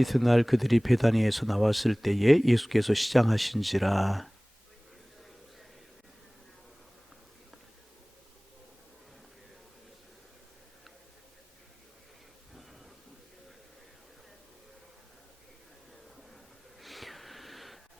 이튿날 그들이 베다니에서 나왔을 때에 예수께서 시장하신지라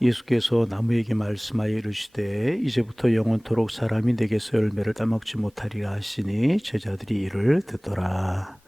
예수께서 나무에게 말씀하여 이르시되 이제부터 영원토록 사람이 내게서 열매를 따먹지 못하리라 하시니 제자들이 이를 듣더라.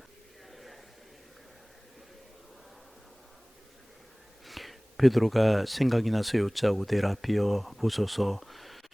베드로가 생각이 나서 여짜오되 라피여 보소서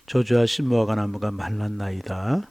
저주하신 무화과 나무가 말랐나이다.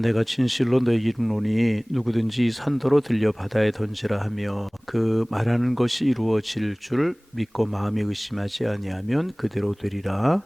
내가 진실로 너에게 이르노니 누구든지 산더로 들려 바다에 던지라 하며 그 말하는 것이 이루어질 줄 믿고 마음에 의심하지 아니하면 그대로 되리라.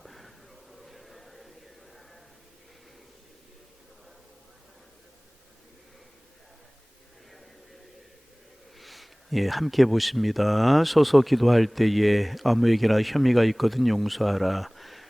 예, 함께 보십니다. 서서 기도할 때에 아무에게나 혐의가 있거든 용서하라.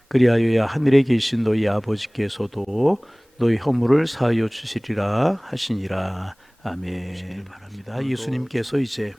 그리하여야 하늘에 계신 너희 아버지께서도 너희 허물을 사하여 주시리라 하시니라. 아멘. 바랍니다. 예수님께서 이제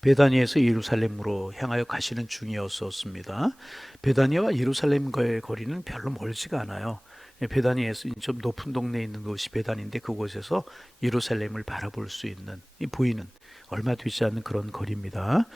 베다니에서 예루살렘으로 향하여 가시는 중이었었습니다. 베다니와 예루살렘과의 거리는 별로 멀지가 않아요. 베다니에서 좀 높은 동네에 있는 곳이 베다니인데 그곳에서 예루살렘을 바라볼 수 있는 보이는 얼마 되지 않는 그런 거리입니다.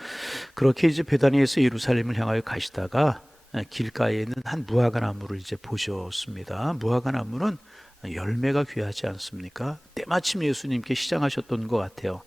그렇게 이제 베다니에서 예루살렘을 향하여 가시다가 길가에 있는 한 무화과 나무를 이제 보셨습니다. 무화과 나무는 열매가 귀하지 않습니까? 때마침 예수님께 시장하셨던 것 같아요.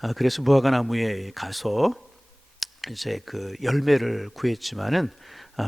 아, 그래서 무화과 나무에 가서 이제 그 열매를 구했지만은 아,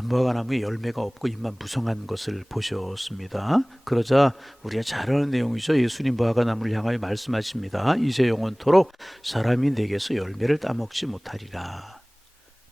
무화과나무에 열매가 없고 잎만 무성한 것을 보셨습니다. 그러자 우리가 잘 아는 내용이죠. 예수님 무화과나무를 향하여 말씀하십니다. 이제 영원토록 사람이 내게서 열매를 따먹지 못하리라.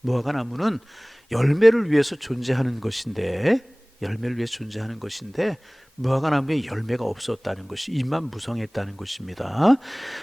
무화과나무는 열매를 위해서 존재하는 것인데 열매를 위해 존재하는 것인데 무화과나무에 열매가 없었다는 것이 입만 무성했다는 것입니다.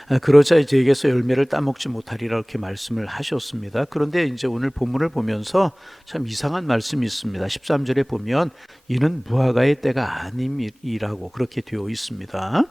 아, 그러자 이제 에게서 열매를 따먹지 못하리라 이렇게 말씀을 하셨습니다. 그런데 이제 오늘 본문을 보면서 참 이상한 말씀이 있습니다. 13절에 보면 이는 무화과의 때가 아님이라고 그렇게 되어 있습니다.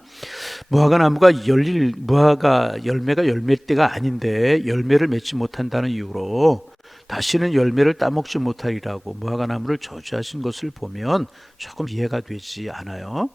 무화과나무가 열릴 무화과 열매가 열매 때가 아닌데 열매를 맺지 못한다는 이유로 다시는 열매를 따먹지 못하리라고 무화과나무를 저주하신 것을 보면 조금 이해가 되지 않아요.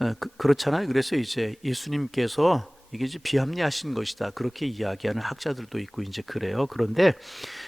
어, 그, 렇잖아요 그래서 이제 예수님께서 이게 이제 비합리하신 것이다. 그렇게 이야기하는 학자들도 있고 이제 그래요. 그런데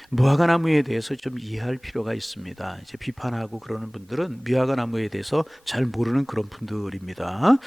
무화과나무에 대해서 좀 이해할 필요가 있습니다. 이제 비판하고 그러는 분들은 무화과나무에 대해서 잘 모르는 그런 분들입니다.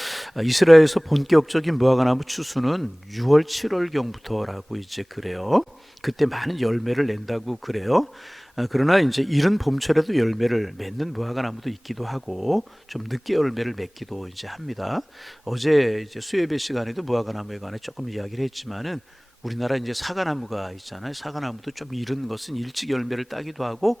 아, 이스라엘에서 본격적인 무화과나무 추수는 6월 7월 경부터라고 이제 그래요. 그때 많은 열매를 낸다고 그래요. 아, 그러나 이제 이른 봄철에도 열매를 맺는 무화과 나무도 있기도 하고 좀 늦게 열매를 맺기도 이제 합니다. 어제 이제 수예배 시간에도 무화과 나무에 관해 조금 이야기를 했지만은 우리나라 이제 사과나무가 있잖아요. 사과나무도 좀 이른 것은 일찍 열매를 따기도 하고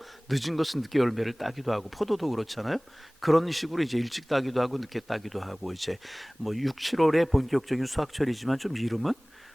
늦은 것은 늦게 열매를 따기도 하고 포도도 그렇잖아요. 그런 식으로 이제 일찍 따기도 하고 늦게 따기도 하고 이제 뭐 6, 7월에 본격적인 수확철이지만 좀 이름은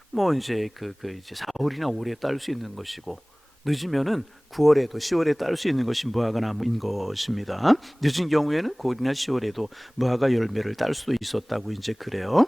뭐 이제 그, 그 이제 4월이나 5월에 딸수 있는 것이고 늦으면은 9월에도 10월에 딸수 있는 것이 무화과 나무인 것입니다. 늦은 경우에는 9월이나 10월에도 무화과 열매를 딸 수도 있었다고 이제 그래요.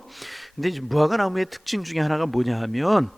근데 이제 무화과 나무의 특징 중에 하나가 뭐냐 하면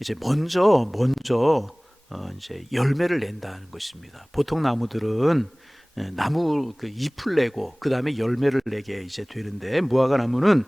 이제 먼저 먼저 어 이제 열매를 낸다는 것입니다. 보통 나무들은 예, 나무 그 잎을 내고 그 다음에 열매를 내게 이제 되는데 무화과 나무는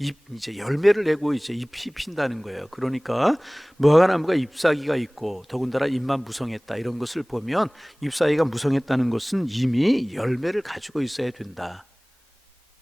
잎 이제 열매를 내고 이제 잎이 핀다는 거예요. 그러니까 무화과나무가 잎사귀가 있고 더군다나 잎만 무성했다 이런 것을 보면 잎사귀가 무성했다는 것은 이미 열매를 가지고 있어야 된다.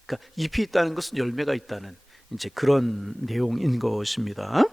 그러니까 잎이 있다는 것은 열매가 있다는 이제 그런 내용인 것입니다.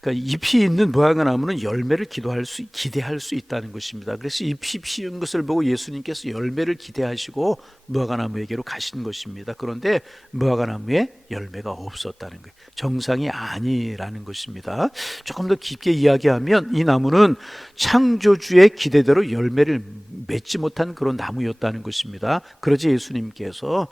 그러니까 잎이 있는 무화과 나무는 열매를 기도할 수 기대할 수 있다는 것입니다. 그래서 잎이 피운 것을 보고 예수님께서 열매를 기대하시고 무화과 나무에게로 가신 것입니다. 그런데 무화과 나무에 열매가 없었다는 거예요. 정상이 아니라는 것입니다. 조금 더 깊게 이야기하면 이 나무는 창조주의 기대대로 열매를 맺지 못한 그런 나무였다는 것입니다. 그러지 예수님께서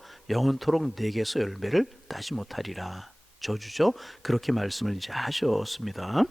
영원토록 내게서 열매를 따지 못하리라. 저주죠. 그렇게 말씀을 이제 하셨습니다.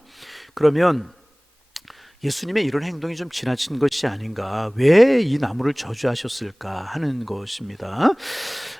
그러면 예수님의 이런 행동이 좀 지나친 것이 아닌가, 왜 이 나무를 저주하셨을까 하는 것입니다.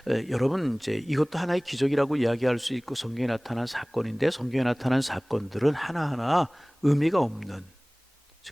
에, 여러분, 이제 이것도 하나의 기적이라고 이야기할 수 있고 성경에 나타난 사건인데 성경에 나타난 사건들은 하나하나 의미가 없는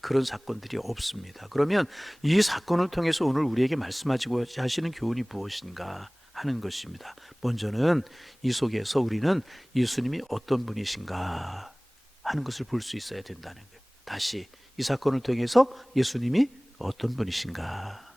그런 사건들이 없습니다. 그러면 이 사건을 통해서 오늘 우리에게 말씀하시고 하시는 교훈이 무엇인가 하는 것입니다. 먼저는 이 속에서 우리는 예수님이 어떤 분이신가 하는 것을 볼 수 있어야 된다는 거예요. 다시 이 사건을 통해서 예수님이 어떤 분이신가.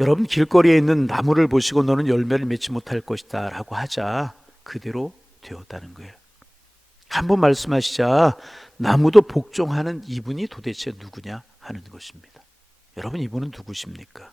여러분 길거리에 있는 나무를 보시고 너는 열매를 맺지 못할 것이다 라고 하자 그대로 되었다는 거예요. 한번 말씀하시자 나무도 복종하는 이분이 도대체 누구냐 하는 것입니다. 여러분 이분은 누구십니까?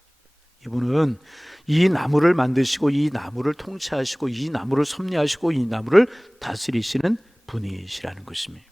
이분은 이 나무를 만드시고 이 나무를 통치하시고 이 나무를 섭리하시고 이 나무를 다스리시는 분이시라는 것입니다.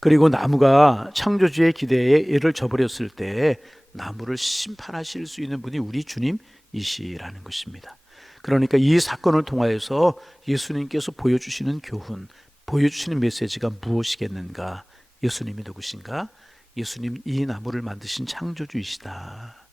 그리고 나무가 창조주의 기대에 애를 저버렸을 때 나무를 심판하실 수 있는 분이 우리 주님이시라는 것입니다. 그러니까 이 사건을 통하여서 예수님께서 보여주시는 교훈, 보여주시는 메시지가 무엇이겠는가? 예수님이 누구신가? 예수님 이 나무를 만드신 창조주이시다.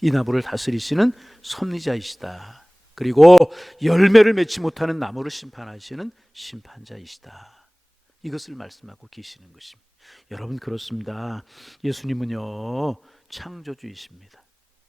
이 나무를 다스리시는 섭리자이시다. 그리고 열매를 맺지 못하는 나무를 심판하시는 심판자이시다. 이것을 말씀하고 계시는 것입니다. 여러분 그렇습니다. 예수님은요 창조주이십니다.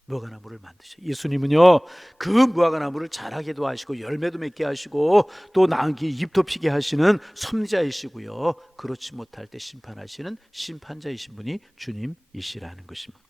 무화과나무를 만드셔. 예수님은요 그 무화과나무를 자라게도 하시고 열매도 맺게 하시고 또 나기 잎도 피게 하시는 섭리자이시고요. 그렇지 못할 때 심판하시는 심판자이신 분이 주님이시라는 것입니다.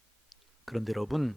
그런데 여러분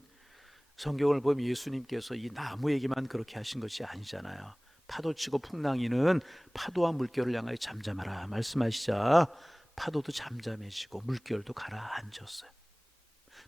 성경을 보면 예수님께서 이 나무 얘기만 그렇게 하신 것이 아니잖아요. 파도치고 풍랑이는 파도와 물결을 향하여 잠잠하라 말씀하시자 파도도 잠잠해지고 물결도 가라앉았어요.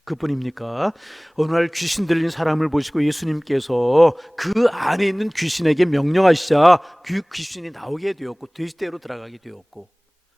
그뿐입니까? 어느 날 귀신 들린 사람을 보시고 예수님께서 그 안에 있는 귀신에게 명령하시자 그 귀신이 나오게 되었고 돼지대로 들어가게 되었고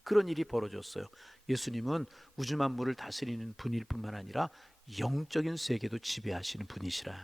그런 일이 벌어졌어요. 예수님은 우주 만물을 다스리는 분일 뿐만 아니라 영적인 세계도 지배하시는 분이시라.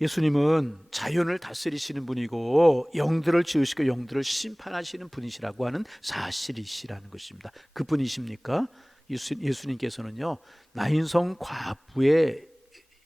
예수님은 자연을 다스리시는 분이고 영들을 지으시고 영들을 심판하시는 분이시라고 하는 사실이시라는 것입니다. 그분이십니까? 예수, 예수님께서는요 나인성 과부의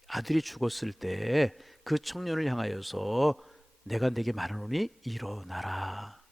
아들이 죽었을 때 그 청년을 향하여서 내가 내게 말하노니 일어나라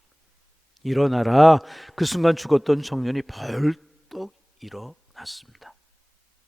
일어나라 그 순간 죽었던 청년이 벌떡 일어났습니다.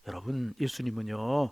여러분 예수님은요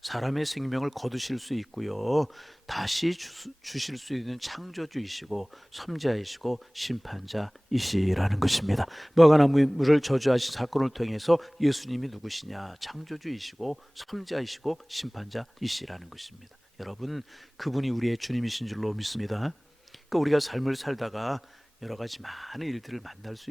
사람의 생명을 거두실 수 있고요. 다시 주, 주실 수 있는 창조주이시고 섬자이시고 심판자이시라는 것입니다. 무화과나무를 저주하신 사건을 통해서 예수님이 누구시냐? 창조주이시고 섬자이시고 심판자이시라는 것입니다. 여러분, 그분이 우리의 주님이신 줄로 믿습니다. 그러니까 우리가 삶을 살다가 여러 가지 많은 일들을 만날 수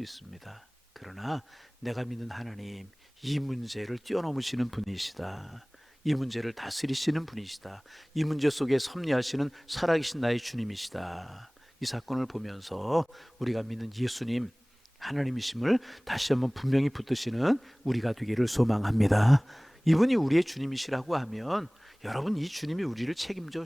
있습니다. 그러나 내가 믿는 하나님 이 문제를 뛰어넘으시는 분이시다. 이 문제를 다스리시는 분이시다. 이 문제 속에 섭리하시는 살아계신 나의 주님이시다. 이 사건을 보면서 우리가 믿는 예수님 하나님이심을 다시 한번 분명히 붙드시는 우리가 되기를 소망합니다. 이분이 우리의 주님이시라고 하면 여러분 이 주님이 우리를 책임져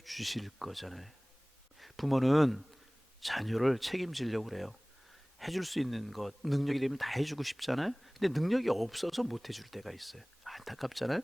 주실 거잖아요. 부모는 자녀를 책임지려고 그래요. 해줄 수 있는 것, 능력이 되면 다 해주고 싶잖아요. 근데 능력이 없어서 못 해줄 때가 있어요. 안타깝잖아요.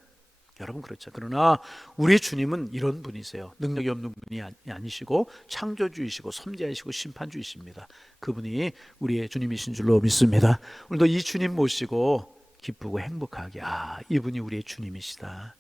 여러분 그렇죠. 그러나 우리 주님은 이런 분이세요. 능력이 없는 분이 아니시고 창조주이시고 섬자이시고 심판주이십니다. 그분이 우리의 주님이신 줄로 믿습니다. 오늘도 이 주님 모시고 기쁘고 행복하게 아 이분이 우리의 주님이시다.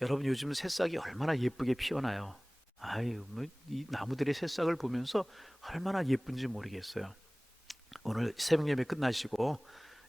여러분 요즘 새싹이 얼마나 예쁘게 피어나요. 아유 뭐 이 나무들의 새싹을 보면서 얼마나 예쁜지 모르겠어요. 오늘 새벽 예배 끝나시고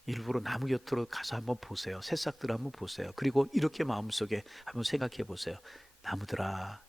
일부러 나무 곁으로 가서 한번 보세요. 새싹들 한번 보세요. 그리고 이렇게 마음속에 한번 생각해 보세요. 나무들아,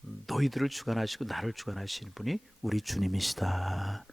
너희들을 주관하시고 나를 주관하시는 분이 우리 주님이시다.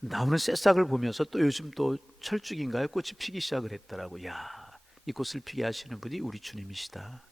나오는 새싹을 보면서 또 요즘 또 철쭉인가요? 꽃이 피기 시작을 했더라고. 야, 이 꽃을 피게 하시는 분이 우리 주님이시다.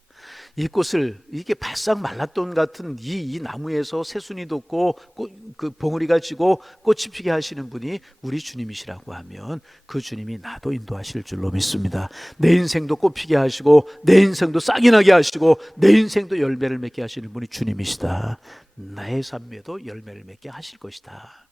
이 꽃을 이게 바싹 말랐던 같은 이, 이 나무에서 새순이 돋고 꽃, 그 봉우리가 지고 꽃이 피게 하시는 분이 우리 주님이시라고 하면 그 주님이 나도 인도하실 줄로 믿습니다. 내 인생도 꽃 피게 하시고 내 인생도 싹이 나게 하시고 내 인생도 열매를 맺게 하시는 분이 주님이시다. 나의 삶에도 열매를 맺게 하실 것이다.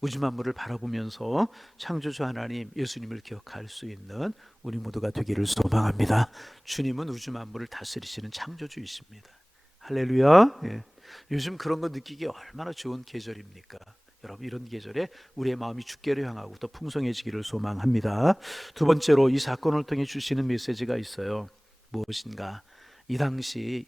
우주 만물을 바라보면서 창조주 하나님 예수님을 기억할 수 있는 우리 모두가 되기를 소망합니다. 주님은 우주 만물을 다스리시는 창조주이십니다. 할렐루야. 예. 요즘 그런 거 느끼기 얼마나 좋은 계절입니까? 여러분 이런 계절에 우리의 마음이 주께를 향하고 더 풍성해지기를 소망합니다. 두 번째로 이 사건을 통해 주시는 메시지가 있어요. 무엇인가? 이 당시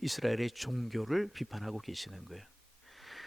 이스라엘의 종교를 비판하고 계시는 거예요.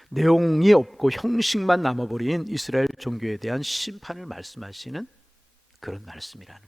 내용이 없고 형식만 남아버린 이스라엘 종교에 대한 심판을 말씀하시는 그런 말씀이라는.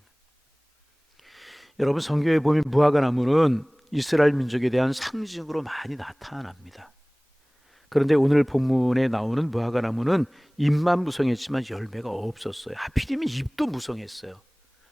여러분 성경에 보면 무화과 나무는 이스라엘 민족에 대한 상징으로 많이 나타납니다. 그런데 오늘 본문에 나오는 무화과 나무는 잎만 무성했지만 열매가 없었어요. 하필이면 잎도 무성했어요.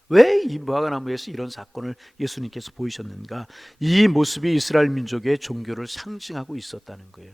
왜 이 무화과 나무에서 이런 사건을 예수님께서 보이셨는가? 이 모습이 이스라엘 민족의 종교를 상징하고 있었다는 거예요.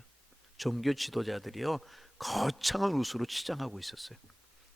종교 지도자들이요 거창한 웃으로 치장하고 있었어요.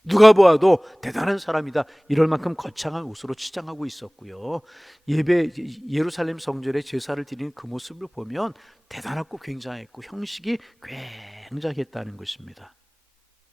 누가 보아도 대단한 사람이다 이럴 만큼 거창한 웃으로 치장하고 있었고요. 예배 예루살렘 성전에 제사를 드리는 그 모습을 보면 대단하고 굉장했고 형식이 굉장했다는 것입니다.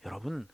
여러분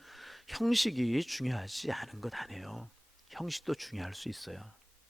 형식이 중요하지 않은 것 아니에요. 형식도 중요할 수 있어요.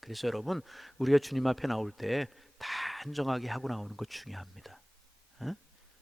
그래서 여러분 우리가 주님 앞에 나올 때 단정하게 하고 나오는 것 중요합니다.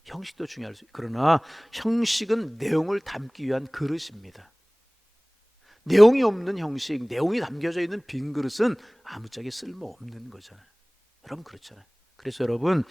형식도 중요할 수 그러나 형식은 내용을 담기 위한 그릇입니다. 내용이 없는 형식, 내용이 담겨져 있는 빈 그릇은 아무짝에 쓸모 없는 거잖아요. 여러분 그렇잖아요. 그래서 여러분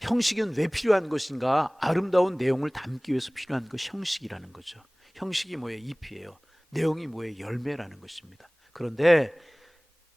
형식은 왜 필요한 것인가? 아름다운 내용을 담기 위해서 필요한 것 형식이라는 거죠. 형식이 뭐예요? 잎이에요. 내용이 뭐예요? 열매라는 것입니다. 그런데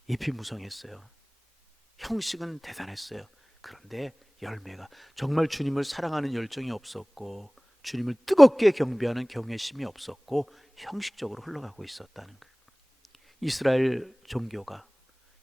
잎이 무성했어요. 형식은 대단했어요. 그런데 열매가 정말 주님을 사랑하는 열정이 없었고 주님을 뜨겁게 경배하는 경외심이 없었고 형식적으로 흘러가고 있었다는 거예요. 이스라엘 종교가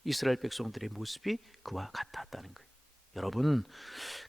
이스라엘 백성들의 모습이 그와 같았다는 거예요. 여러분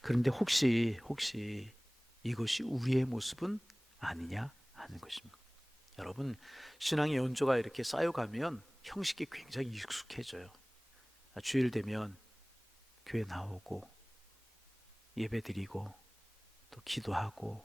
그런데 혹시 혹시 이것이 우리의 모습은 아니냐 하는 것입니다. 여러분 신앙의 연조가 이렇게 쌓여가면 형식이 굉장히 익숙해져요. 주일 되면 교회 나오고 예배드리고 또 기도하고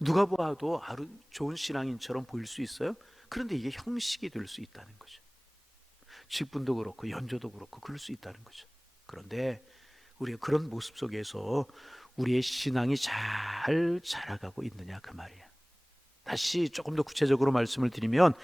누가 보아도 아주 좋은 신앙인처럼 보일 수 있어요. 그런데 이게 형식이 될 수 있다는 거죠. 직분도 그렇고 연조도 그렇고 그럴 수 있다는 거죠. 그런데 우리가 그런 모습 속에서 우리의 신앙이 잘 자라가고 있느냐 그 말이야. 다시 조금 더 구체적으로 말씀을 드리면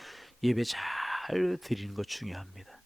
예배 잘 드리는 것 중요합니다.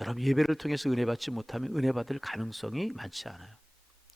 여러분 예배를 통해서 은혜 받지 못하면 은혜 받을 가능성이 많지 않아요.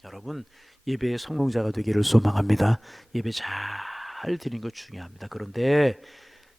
여러분 예배의 성공자가 되기를 소망합니다. 예배 잘 드린 것 중요합니다. 그런데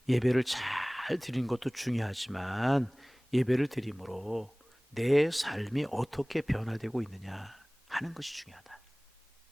예배를 잘 드린 것도 중요하지만 예배를 드림으로 내 삶이 어떻게 변화되고 있느냐 하는 것이 중요하다.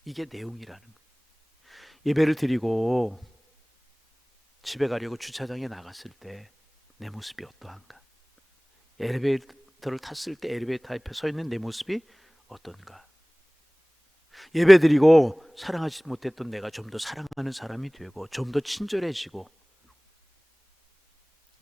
이게 내용이라는 거예요. 예배를 드리고 집에 가려고 주차장에 나갔을 때 내 모습이 어떠한가? 엘리베이터를 탔을 때 엘리베이터 앞에 서 있는 내 모습이 어떤가? 예배드리고 사랑하지 못했던 내가 좀 더 사랑하는 사람이 되고 좀 더 친절해지고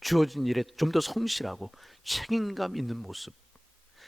주어진 일에 좀 더 성실하고 책임감 있는 모습.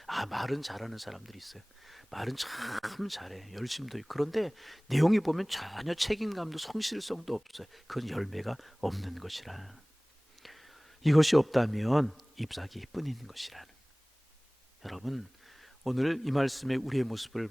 아 말은 잘하는 사람들이 있어요. 말은 참 잘해 열심도 그런데 내용이 보면 전혀 책임감도 성실성도 없어요. 그건 열매가 없는 것이라. 이것이 없다면 잎사귀 뿐인 것이라는. 여러분 오늘 이 말씀에 우리의 모습을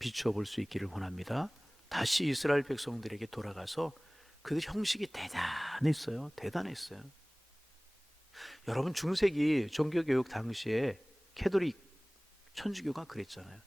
비추어 볼 수 있기를 원합니다. 다시 이스라엘 백성들에게 돌아가서 그들 형식이 대단했어요. 대단했어요. 여러분 중세기 종교교육 당시에 캐도릭 천주교가 그랬잖아요.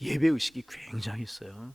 예배 의식이 굉장했어요.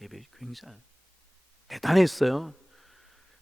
예배 굉장히 대단했어요.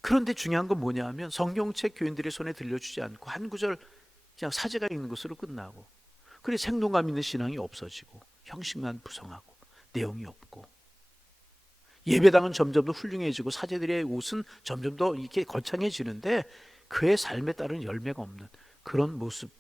그런데 중요한 건 뭐냐 면 성경책 교인들의 손에 들려주지 않고 한 구절 그냥 사제가 읽는 것으로 끝나고 그래 생동감 있는 신앙이 없어지고 형식만 부성하고 내용이 없고. 예배당은 점점 더 훌륭해지고 사제들의 옷은 점점 더 이렇게 거창해지는데 그의 삶에 따른 열매가 없는 그런 모습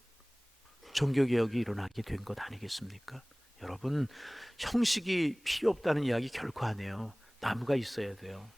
종교개혁이 일어나게 된 것 아니겠습니까? 여러분 형식이 필요 없다는 이야기 결코 안 해요. 나무가 있어야 돼요.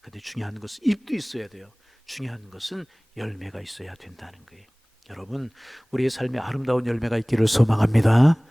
근데 중요한 것은 잎도 있어야 돼요. 중요한 것은 열매가 있어야 된다는 거예요. 여러분 우리의 삶에 아름다운 열매가 있기를 소망합니다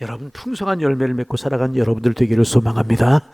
여러분 풍성한 열매를 맺고 살아간 여러분들 되기를 소망합니다.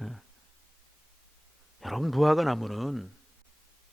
어. 여러분 무화과 나무는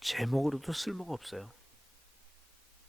제목으로도 쓸모가 없어요.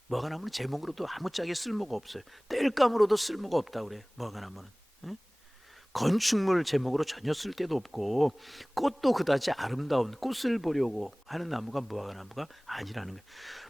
무화과 나무는 제목으로도 아무짝에 쓸모가 없어요. 땔감으로도 쓸모가 없다 그래. 무화과 나무는. 응? 건축물 제목으로 전혀 쓸 데도 없고 꽃도 그다지 아름다운 꽃을 보려고 하는 나무가 무화과 나무가 아니라는 거예요.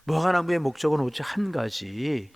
무화과 나무의 목적은 오직 한 가지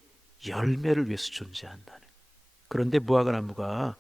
열매를 위해서 존재한다는. 그런데 무화과나무가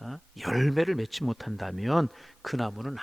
어? 열매를 맺지 못한다면 그 나무는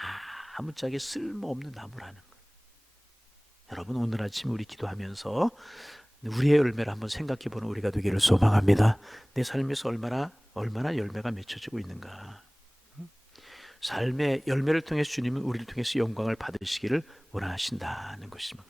아무짝에 쓸모없는 나무라는 거예요. 여러분 오늘 아침 우리 기도하면서 우리의 열매를 한번 생각해 보는 우리가 되기를 소망합니다. 내 삶에서 얼마나 얼마나 열매가 맺혀지고 있는가. 삶의 열매를 통해 주님은 우리를 통해서 영광을 받으시기를 원하신다는 것입니다.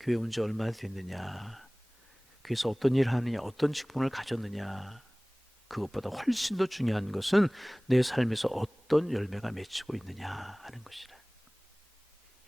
교회 온 지 얼마나 됐느냐, 교회에서 어떤 일을 하느냐, 어떤 직분을 가졌느냐, 그것보다 훨씬 더 중요한 것은 내 삶에서 어떤 열매가 맺히고 있느냐 하는 것이라.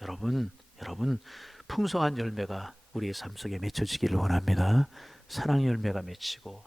여러분, 여러분 풍성한 열매가 우리의 삶 속에 맺혀지기를 원합니다. 사랑 열매가 맺히고,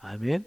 아멘.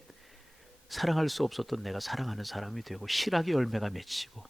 사랑할 수 없었던 내가 사랑하는 사람이 되고, 실학의 열매가 맺히고,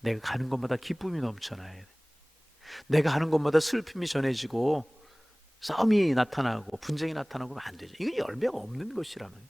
내가 가는 곳마다 기쁨이 넘쳐나야 돼. 내가 하는 곳마다 슬픔이 전해지고, 싸움이 나타나고, 분쟁이 나타나고 안 되죠. 이건 열매가 없는 것이라면.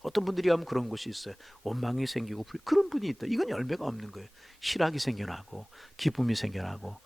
어떤 분들이 하면 그런 곳이 있어요. 원망이 생기고 그런 분이 있다. 이건 열매가 없는 거예요. 실학이 생겨나고 기쁨이 생겨나고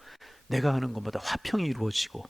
내가 하는 것마다 화평이 이루어지고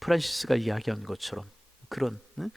프란시스가 이야기한 것처럼 그런 응?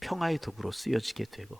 평화의 도구로 쓰여지게 되고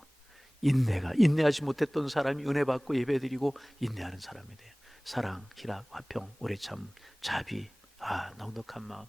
인내가 인내하지 못했던 사람이 은혜 받고 예배드리고 인내하는 사람이 돼요. 사랑, 희락, 화평, 오래 참, 자비, 아 넉넉한 마음,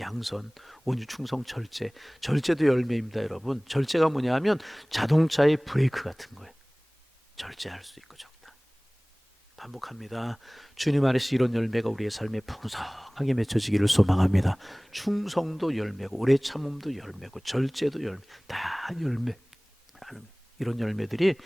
양선, 온유, 충성, 절제. 절제도 열매입니다, 여러분. 절제가 뭐냐하면 자동차의 브레이크 같은 거예요. 절제할 수 있고 적다. 반복합니다. 주님 안에서 이런 열매가 우리의 삶에 풍성하게 맺혀지기를 소망합니다. 충성도 열매고 오래 참음도 열매고 절제도 열매 다 열매. 이런 열매들이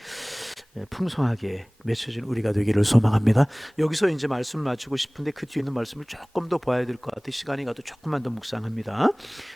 풍성하게 맺혀진 우리가 되기를 소망합니다. 여기서 이제 말씀을 마치고 싶은데 그 뒤에 있는 말씀을 조금 더 봐야 될 것 같아 시간이 가도 조금만 더 묵상합니다.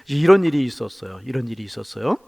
이런 일이 있었어요. 이런 일이 있었어요.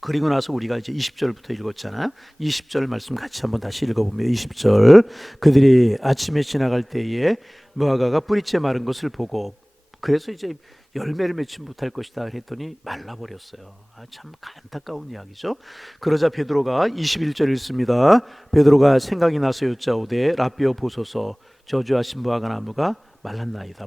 그리고 나서 우리가 이제 20절부터 읽었잖아요. 20절 말씀 같이 한번 다시 읽어보면 20절 그들이 아침에 지나갈 때에 무화과가 뿌리째 마른 것을 보고 그래서 이제 열매를 맺지 못할 것이다 했더니 말라버렸어요. 아, 참 안타까운 이야기죠. 그러자 베드로가 21절 읽습니다. 베드로가 생각이 나서 여짜오되 라비어 보소서 저주하신 무화과 나무가 말랐나이다.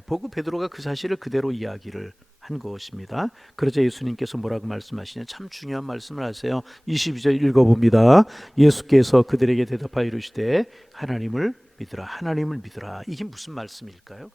보고 베드로가 그 사실을 그대로 이야기를 한 것입니다. 그러자 예수님께서 뭐라고 말씀하시냐 참 중요한 말씀을 하세요. 22절 읽어봅니다. 예수께서 그들에게 대답하여 이르시되 하나님을 믿으라 하나님을 믿으라 이게 무슨 말씀일까요?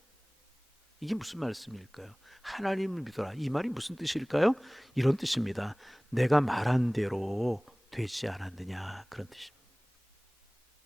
이게 무슨 말씀일까요? 하나님을 믿어라. 이 말이 무슨 뜻일까요? 이런 뜻입니다. 내가 말한 대로 되지 않았느냐. 그런 뜻입니다.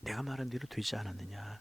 내가 말한 대로 되지 않았느냐.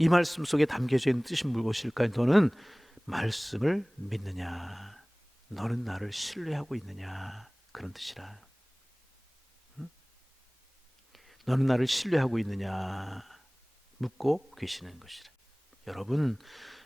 이 말씀 속에 담겨져 있는 뜻이 무엇일까요? 너는 말씀을 믿느냐. 너는 나를 신뢰하고 있느냐. 그런 뜻이라. 너는 나를 신뢰하고 있느냐. 묻고 계시는 것이라. 여러분,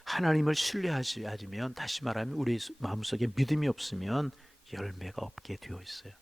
하나님을 신뢰하지 않으면 다시 말하면 우리 마음속에 믿음이 없으면 열매가 없게 되어 있어요.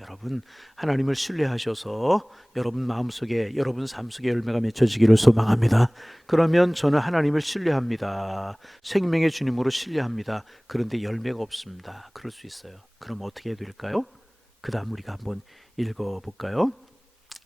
여러분 하나님을 신뢰하셔서 여러분 마음속에 여러분 삶 속에 열매가 맺혀지기를 소망합니다. 그러면 저는 하나님을 신뢰합니다. 생명의 주님으로 신뢰합니다. 그런데 열매가 없습니다. 그럴 수 있어요. 그럼 어떻게 될까요? 그다음 우리가 한번 읽어 볼까요?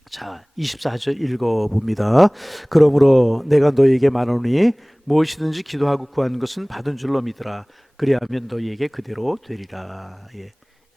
자, 24절 읽어 봅니다. 그러므로 내가 너에게 말하노니 무엇이든지 기도하고 구하는 것은 받은 줄로 믿으라. 그리하면 너에게 그대로 되리라. 예.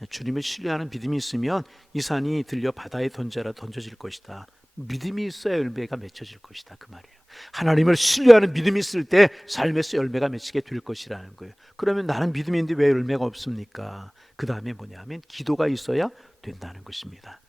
주님을 신뢰하는 믿음이 있으면 이 산이 들려 바다에 던져라 던져질 것이다. 믿음이 있어야 열매가 맺혀질 것이다. 그 말이에요. 하나님을 신뢰하는 믿음이 있을 때 삶에서 열매가 맺히게 될 것이라는 거예요. 그러면 나는 믿음인데 왜 열매가 없습니까? 그 다음에 뭐냐면 기도가 있어야 된다는 것입니다.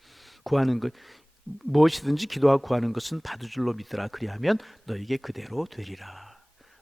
구하는 것 무엇이든지 기도하고 구하는 것은 받을 줄로 믿으라 그리하면 너에게 그대로 되리라.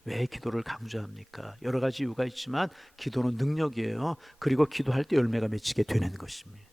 왜 기도를 강조합니까? 여러 가지 이유가 있지만 기도는 능력이에요. 그리고 기도할 때 열매가 맺히게 되는 것입니다.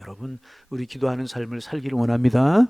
여러분, 우리 기도하는 삶을 살기를 원합니다.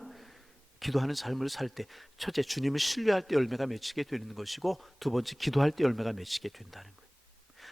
기도하는 삶을 살 때 첫째 주님을 신뢰할 때 열매가 맺히게 되는 것이고 두 번째 기도할 때 열매가 맺히게 된다는 거예요.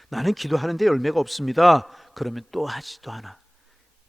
나는 기도하는데 열매가 없습니다. 그러면 또 하지도 않아.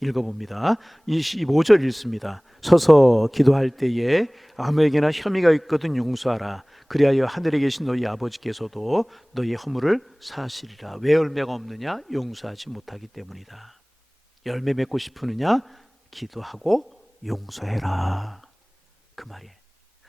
읽어봅니다. 25절 읽습니다. 서서 기도할 때에 아무에게나 혐의가 있거든 용서하라. 그리하여 하늘에 계신 너희 아버지께서도 너희 허물을 사하시리라. 왜 열매가 없느냐? 용서하지 못하기 때문이다. 열매 맺고 싶으느냐? 기도하고 용서해라. 그 말이에요.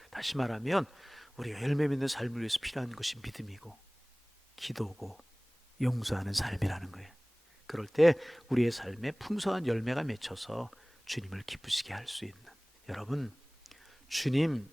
다시 말하면 우리가 열매 맺는 삶을 위해서 필요한 것이 믿음이고 기도고 용서하는 삶이라는 거예요. 그럴 때 우리의 삶에 풍성한 열매가 맺혀서 주님을 기쁘시게 할 수 있는 여러분 주님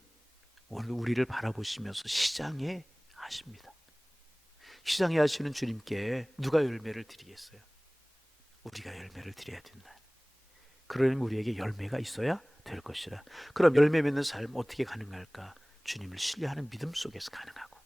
오늘 우리를 바라보시면서 시장에 하십니다. 시장에 하시는 주님께 누가 열매를 드리겠어요? 우리가 열매를 드려야 된다. 그러면 우리에게 열매가 있어야 될 것이라. 그럼 열매 맺는 삶 어떻게 가능할까? 주님을 신뢰하는 믿음 속에서 가능하고,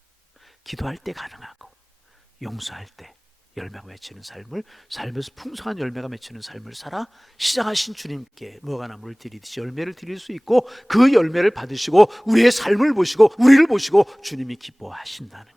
기도할 때 가능하고, 용서할 때 열매가 맺히는 삶을 살면서 풍성한 열매가 맺히는 삶을 살아 시작하신 주님께 무화과 나무를 드리듯이 열매를 드릴 수 있고 그 열매를 받으시고 우리의 삶을 보시고 우리를 보시고 주님이 기뻐하신다는.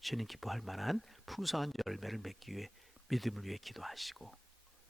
주님 기뻐할 만한 풍성한 열매를 맺기 위해 믿음을 위해 기도하시고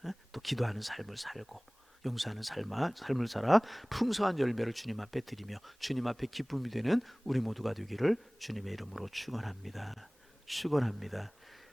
어? 또 기도하는 삶을 살고 용서하는 삶아, 삶을 살아 풍성한 열매를 주님 앞에 드리며 주님 앞에 기쁨이 되는 우리 모두가 되기를 주님의 이름으로 축원합니다. 축원합니다.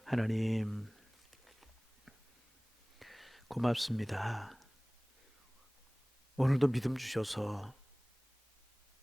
하나님 고맙습니다. 오늘도 믿음 주셔서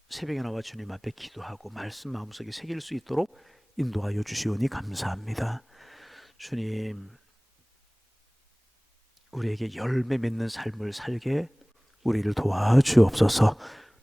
새벽에 나와 주님 앞에 기도하고 말씀 마음속에 새길 수 있도록 인도하여 주시오니 감사합니다. 주님 우리에게 열매 맺는 삶을 살게 우리를 도와주옵소서.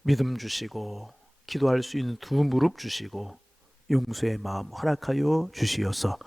믿음 주시고 기도할 수 있는 두 무릎 주시고 용서의 마음 허락하여 주시어서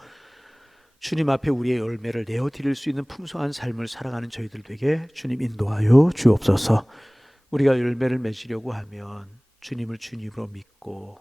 주님 앞에 우리의 열매를 내어 드릴 수 있는 풍성한 삶을 살아가는 저희들 되게 주님 인도하여 주옵소서. 우리가 열매를 맺으려고 하면 주님을 주님으로 믿고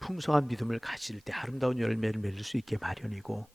풍성한 믿음을 가질 때 아름다운 열매를 맺을 수 있게 마련이고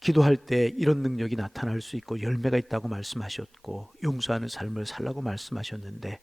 기도할 때 이런 능력이 나타날 수 있고 열매가 있다고 말씀하셨고 용서하는 삶을 살라고 말씀하셨는데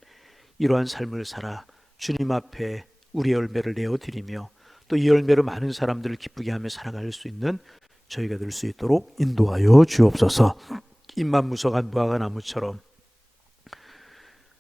이러한 삶을 살아 주님 앞에 우리 열매를 내어 드리며 또 이 열매로 많은 사람들을 기쁘게 하며 살아갈 수 있는 저희가 될 수 있도록 인도하여 주옵소서. 입만 무성한 무화과 나무처럼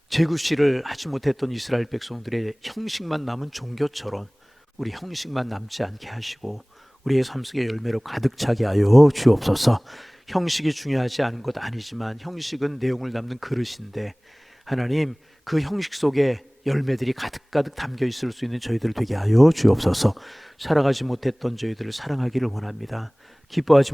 제구시를 하지 못했던 이스라엘 백성들의 형식만 남은 종교처럼 우리 형식만 남지 않게 하시고 우리의 삶 속에 열매로 가득 차게 하여 주옵소서. 형식이 중요하지 않은 것 아니지만 형식은 내용을 담는 그릇인데 하나님 그 형식 속에 열매들이 가득가득 담겨 있을 수 있는 저희들 되게 하여 주옵소서. 살아가지 못했던 저희들을 사랑하기를 원합니다. 기뻐하지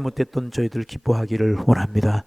못했던 저희들 기뻐하기를 원합니다.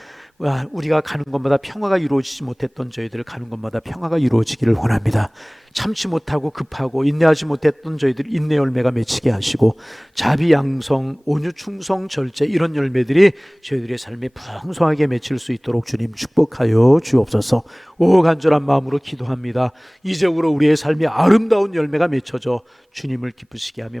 우리가 가는 곳마다 평화가 이루어지지 못했던 저희들 가는 곳마다 평화가 이루어지기를 원합니다. 참지 못하고 급하고 인내하지 못했던 저희들 인내 열매가 맺히게 하시고 자비 양성, 온유 충성 절제 이런 열매들이 저희들의 삶에 풍성하게 맺힐 수 있도록 주님 축복하여 주옵소서. 오 간절한 마음으로 기도합니다. 이제부로 우리의 삶에 아름다운 열매가 맺혀져 주님을 기쁘시게 하며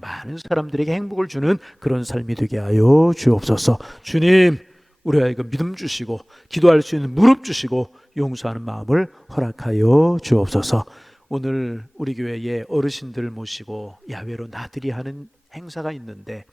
많은 사람들에게 행복을 주는 그런 삶이 되게 하여 주옵소서. 주님 우리 아이가 믿음 주시고 기도할 수 있는 무릎 주시고 용서하는 마음을 허락하여 주옵소서. 오늘 우리 교회에 어르신들 모시고 야외로 나들이 하는 행사가 있는데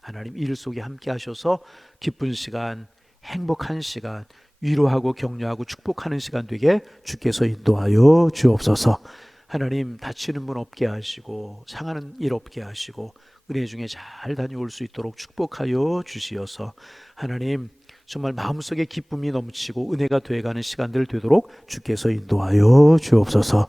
하나님 일 속에 함께 하셔서 기쁜 시간, 행복한 시간, 위로하고 격려하고 축복하는 시간 되게 주께서 인도하여 주옵소서. 하나님 다치는 분 없게 하시고 상하는 일 없게 하시고 은혜 중에 잘 다녀올 수 있도록 축복하여 주시어서 하나님 정말 마음속에 기쁨이 넘치고 은혜가 되어가는 시간들 되도록 주께서 인도하여 주옵소서.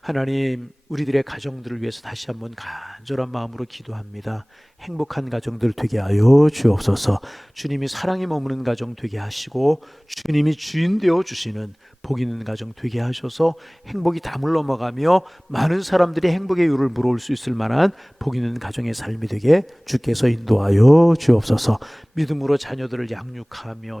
하나님 우리들의 가정들을 위해서 다시 한번 간절한 마음으로 기도합니다. 행복한 가정들 되게 하여 주옵소서. 주님이 사랑이 머무는 가정 되게 하시고 주님이 주인 되어 주시는 복 있는 가정 되게 하셔서 행복이 담을 넘어가며 많은 사람들이 행복의 이유를 물어올 수 있을 만한 복 있는 가정의 삶이 되게 주께서 인도하여 주옵소서. 믿음으로 자녀들을 양육하며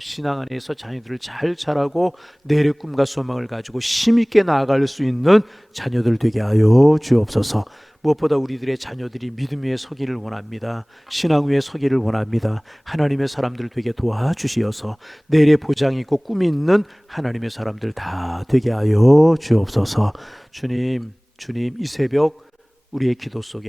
신앙 안에서 자녀들을 잘 자라고 내일의 꿈과 소망을 가지고 힘 있게 나아갈 수 있는 자녀들 되게 하여 주옵소서. 무엇보다 우리들의 자녀들이 믿음 위에 서기를 원합니다. 신앙 위에 서기를 원합니다. 하나님의 사람들 되게 도와주시어서 내일의 보장이 있고 꿈이 있는 하나님의 사람들 다 되게 하여 주옵소서. 주님, 주님 이 새벽 우리의 기도 속에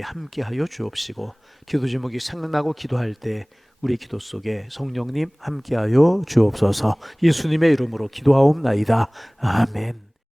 함께 하여 주옵시고 기도 제목이 생각나고 기도할 때 우리 기도 속에 성령님 함께하여 주옵소서. 예수님의 이름으로 기도하옵나이다. 아멘.